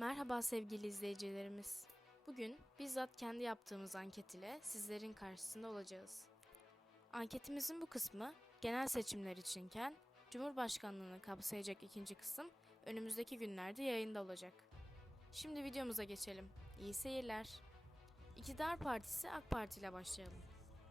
Merhaba sevgili izleyicilerimiz. Bugün bizzat kendi yaptığımız anket ile sizlerin karşısında olacağız. Anketimizin bu kısmı genel seçimler içinken Cumhurbaşkanlığını kapsayacak ikinci kısım önümüzdeki günlerde yayında olacak. Şimdi videomuza geçelim. İyi seyirler. İktidar Partisi AK Parti ile başlayalım.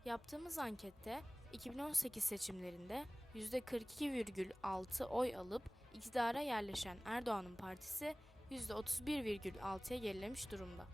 Yaptığımız ankette 2018 seçimlerinde %42,6 oy alıp iktidara yerleşen Erdoğan'ın partisi %31,6'ya gerilemiş durumda.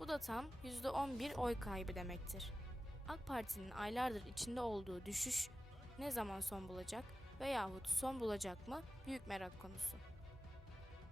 Bu da tam %11 oy kaybı demektir. AK Parti'nin aylardır içinde olduğu düşüş ne zaman son bulacak veyahut son bulacak mı büyük merak konusu.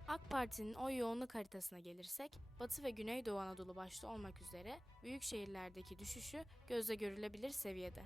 AK Parti'nin oy yoğunluk haritasına gelirsek, Batı ve Güneydoğu Anadolu başta olmak üzere büyük şehirlerdeki düşüşü gözle görülebilir seviyede.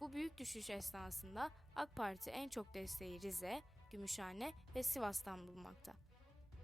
Bu büyük düşüş esnasında AK Parti en çok desteği Rize, Gümüşhane ve Sivas'tan bulmakta.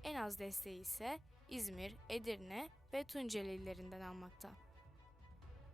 En az desteği ise İzmir, Edirne ve Tunceli illerinden almakta.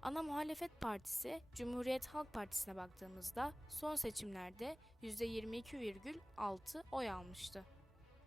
Ana muhalefet partisi Cumhuriyet Halk Partisi'ne baktığımızda son seçimlerde %22,6 oy almıştı.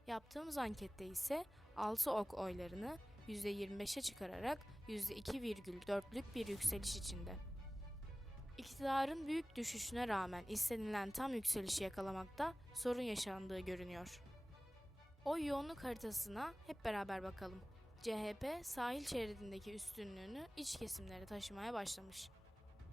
Yaptığımız ankette ise 6 ok oylarını %25'e çıkararak %2,4'lük bir yükseliş içinde. İktidarın büyük düşüşüne rağmen istenilen tam yükselişi yakalamakta sorun yaşandığı görünüyor. Oy yoğunluk haritasına hep beraber bakalım. CHP sahil şeridindeki üstünlüğünü iç kesimlere taşımaya başlamış.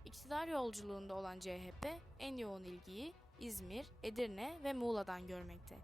İktidar yolculuğunda olan CHP en yoğun ilgiyi İzmir, Edirne ve Muğla'dan görmekte.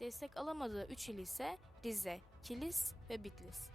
Destek alamadığı 3 il ise Rize, Kilis ve Bitlis.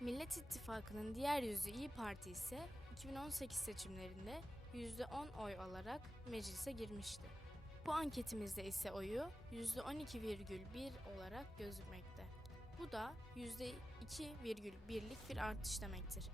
Millet İttifakı'nın diğer yüzü İyi Parti ise 2018 seçimlerinde %10 oy alarak meclise girmişti. Bu anketimizde ise oyu %12,1 olarak gözükmekte. Bu da %2,1'lik bir artış demektir.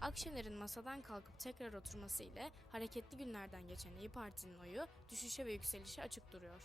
Akşener'in masadan kalkıp tekrar oturması ile hareketli günlerden geçen İyi Parti'nin oyu düşüşe ve yükselişe açık duruyor.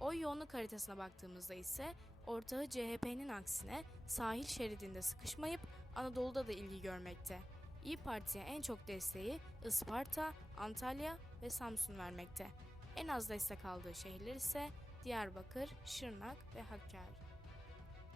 Oy yoğunluk haritasına baktığımızda ise ortağı CHP'nin aksine sahil şeridinde sıkışmayıp Anadolu'da da ilgi görmekte. İyi Parti'ye en çok desteği Isparta, Antalya ve Samsun vermekte. En az destek aldığı şehirler ise Diyarbakır, Şırnak ve Hakkari.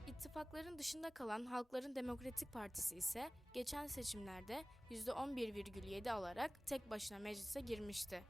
İttifakların dışında kalan Halkların Demokratik Partisi ise geçen seçimlerde %11,7 alarak tek başına meclise girmişti.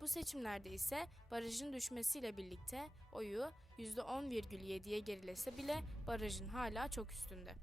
Bu seçimlerde ise barajın düşmesiyle birlikte oyu %10,7'ye gerilese bile barajın hala çok üstünde.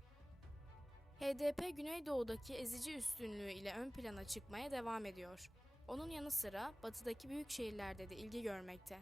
HDP Güneydoğu'daki ezici üstünlüğü ile ön plana çıkmaya devam ediyor. Onun yanı sıra batıdaki büyük şehirlerde de ilgi görmekte.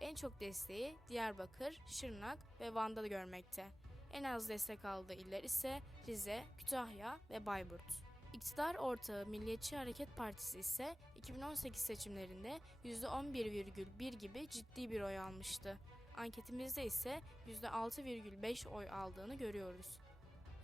En çok desteği Diyarbakır, Şırnak ve Van'da görmekte. En az destek aldığı iller ise Rize, Kütahya ve Bayburt. İktidar ortağı Milliyetçi Hareket Partisi ise 2018 seçimlerinde %11,1 gibi ciddi bir oy almıştı. Anketimizde ise %6,5 oy aldığını görüyoruz.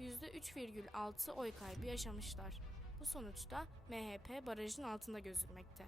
%3,6 oy kaybı yaşamışlar. Bu sonuçta MHP barajın altında gözükmekte.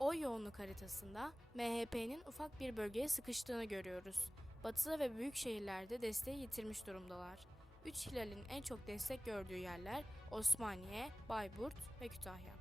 Oy yoğunluk haritasında MHP'nin ufak bir bölgeye sıkıştığını görüyoruz. Batıda ve büyük şehirlerde desteği yitirmiş durumdalar. Üç hilalin en çok destek gördüğü yerler Osmaniye, Bayburt ve Kütahya.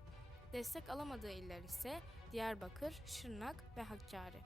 Destek alamadığı iller ise Diyarbakır, Şırnak ve Hakkari.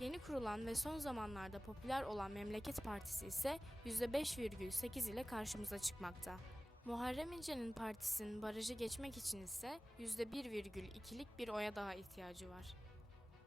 Yeni kurulan ve son zamanlarda popüler olan Memleket Partisi ise %5,8 ile karşımıza çıkmakta. Muharrem İnce'nin partisinin barajı geçmek için ise %1,2'lik bir oya daha ihtiyacı var.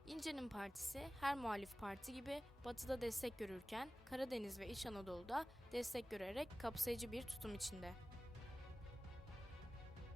İnce'nin partisi her muhalif parti gibi batıda destek görürken Karadeniz ve İç Anadolu'da destek görerek kapsayıcı bir tutum içinde.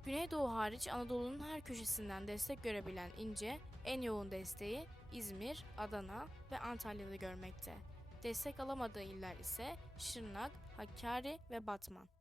Güneydoğu hariç Anadolu'nun her köşesinden destek görebilen İnce, en yoğun desteği İzmir, Adana ve Antalya'da görmekte. Destek alamadığı iller ise Şırnak, Hakkari ve Batman.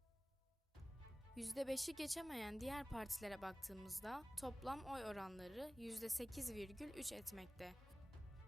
%5'i geçemeyen diğer partilere baktığımızda toplam oy oranları %8,3 etmekte.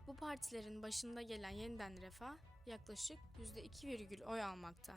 Bu partilerin başında gelen yeniden refah yaklaşık %2, oy almakta.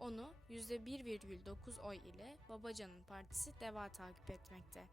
Onu %1,9 oy ile Babacan'ın partisi DEVA takip etmekte.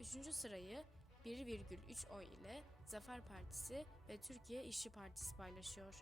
Üçüncü sırayı 1,3 oy ile Zafer Partisi ve Türkiye İşçi Partisi paylaşıyor.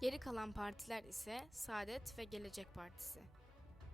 Geri kalan partiler ise Saadet ve Gelecek Partisi.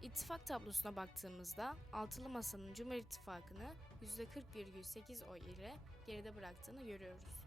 İttifak tablosuna baktığımızda Altılı Masa'nın Cumhur İttifakı'nı %40,8 oy ile geride bıraktığını görüyoruz.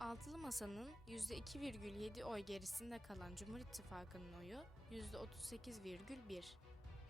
Altılı Masa'nın %2,7 oy gerisinde kalan Cumhur İttifakı'nın oyu %38,1.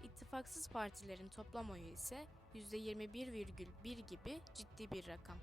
İttifaksız partilerin toplam oyu ise %21,1 gibi ciddi bir rakam.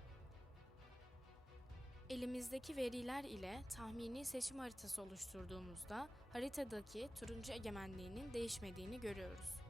Elimizdeki veriler ile tahmini seçim haritası oluşturduğumuzda haritadaki turuncu egemenliğinin değişmediğini görüyoruz.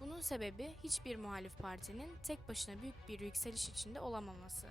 Bunun sebebi hiçbir muhalif partinin tek başına büyük bir yükseliş içinde olamaması.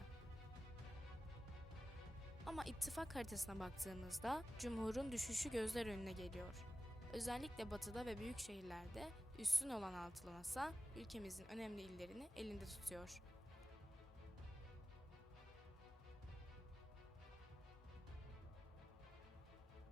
Ama ittifak haritasına baktığımızda Cumhur'un düşüşü gözler önüne geliyor. Özellikle batıda ve büyük şehirlerde üstün olan altılı masa ülkemizin önemli illerini elinde tutuyor.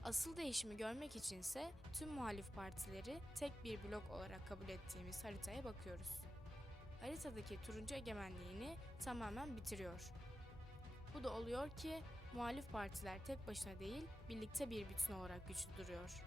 Asıl değişimi görmek içinse tüm muhalif partileri tek bir blok olarak kabul ettiğimiz haritaya bakıyoruz. Haritadaki turuncu egemenliğini tamamen bitiriyor. Bu da oluyor ki muhalif partiler tek başına değil, birlikte bir bütün olarak güçlü duruyor.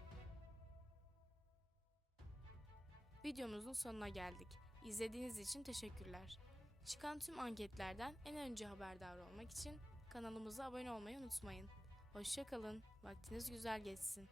Videomuzun sonuna geldik. İzlediğiniz için teşekkürler. Çıkan tüm anketlerden en önce haberdar olmak için kanalımıza abone olmayı unutmayın. Hoşçakalın. Vaktiniz güzel geçsin.